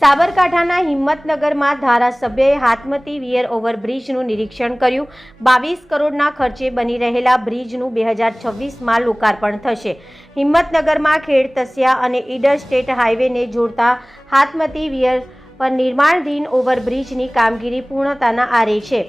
સાબરકાંઠાના હિંમતનગરમાં ધારાસભ્યએ હાથમતી વિયર ઓવરબ્રિજનું નિરીક્ષણ કર્યું. બાવીસ કરોડના ખર્ચે બની રહેલા બ્રિજનું બે હજાર છવ્વીસમાં લોકાર્પણ થશે. હિંમતનગરમાં ખેડ તસિયા અને ઈડર સ્ટેટ હાઈવેને જોડતા હાથમતી વિયર પર નિર્માણધીન ઓવરબ્રિજની કામગીરી પૂર્ણતાના આરે છે.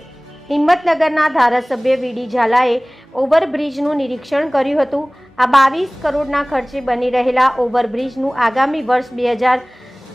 હિંમતનગરના ધારાસભ્ય વીડી ઝાલાએ ઓવરબ્રિજનું નિરીક્ષણ કર્યું હતું. આ બાવીસ કરોડના ખર્ચે બની રહેલા ઓવરબ્રિજનું આગામી વર્ષ બે હજાર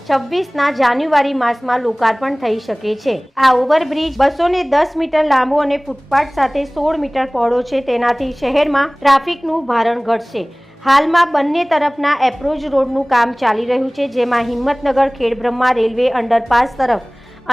છવ્વીસના જાન્યુઆરી માસમાં લોકાર્પણ થઈ શકે છે. આ ઓવરબ્રિજ બસો દસ મીટર લાંબો અને ફૂટપાથ સાથે સોળ મીટર પહોળો છે. તેનાથી શહેરમાં ટ્રાફિકનું ભારણ ઘટશે. હાલમાં બંને તરફના એપ્રોચ રોડનું કામ ચાલી રહ્યું છે, જેમાં હિંમતનગર ખેડબ્રહ્મા રેલવે અંડરપાસ તરફ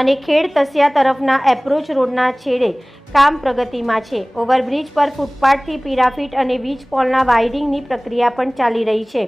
અને ખેડ તસિયા તરફના એપ્રોચ રોડના છેડે કામ પ્રગતિમાં છે. ઓવરબ્રિજ પર ફૂટપાથથી પિરાફિટ અને વીજ પોલના વાયરિંગની પ્રક્રિયા પણ ચાલી રહી છે.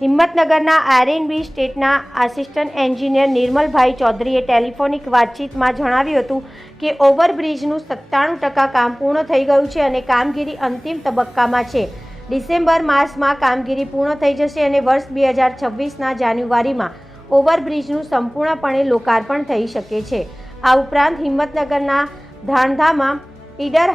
હિંમતનગરના આરએનબી સ્ટેટના આસિસ્ટન્ટ એન્જિનિયર નિર્મલભાઈ ચૌધરીએ ટેલિફોનિક વાતચીતમાં જણાવ્યું હતું કે ઓવરબ્રિજનું સત્તાણું ટકા કામ પૂર્ણ થઈ ગયું છે અને કામગીરી અંતિમ તબક્કામાં છે. ડિસેમ્બર માસમાં કામગીરી પૂર્ણ થઈ જશે અને વર્ષ બે હજાર છવ્વીસના જાન્યુઆરીમાં ઓવરબ્રિજનું સંપૂર્ણપણે લોકાર્પણ થઈ શકે છે. આ ઉપરાંત હિંમતનગરના ધાણધામાં ઈડર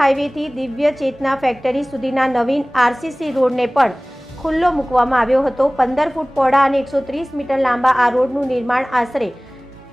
હાઈવેથી દિવ્ય ચેતના ફેક્ટરી સુધીના નવીન આરસીસી રોડને પણ ખુલ્લો મૂકવામાં આવ્યો હતો. પંદર ફૂટ પહોળા અને એકસો ત્રીસ મીટર લાંબા આ રોડનું નિર્માણ આશરે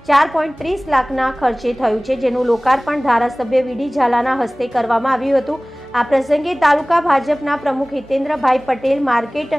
ચાર પોઈન્ટ ત્રીસ લાખના ખર્ચે થયું છે, જેનું લોકાર્પણ ધારાસભ્ય વીડી ઝાલાના હસ્તે કરવામાં આવ્યું હતું. આ પ્રસંગે તાલુકા ભાજપના પ્રમુખ હિતેન્દ્રભાઈ પટેલ, માર્કેટ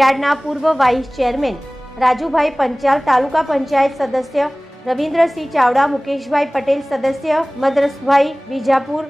યાર્ડના પૂર્વ વાઇસ ચેરમેન રાજુભાઈ પંચાલ, તાલુકા પંચાયત સદસ્ય રવિન્દ્રસિંહ ચાવડા, મુકેશભાઈ પટેલ સદસ્ય મદ્રસભાઈ વિજાપુર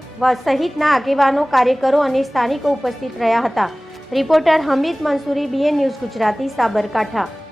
સહિતના આગેવાનો, કાર્યકરો અને સ્થાનિકો ઉપસ્થિત રહ્યા હતા. Reporter Hamid Mansuri BN news Gujarati Sabarkantha.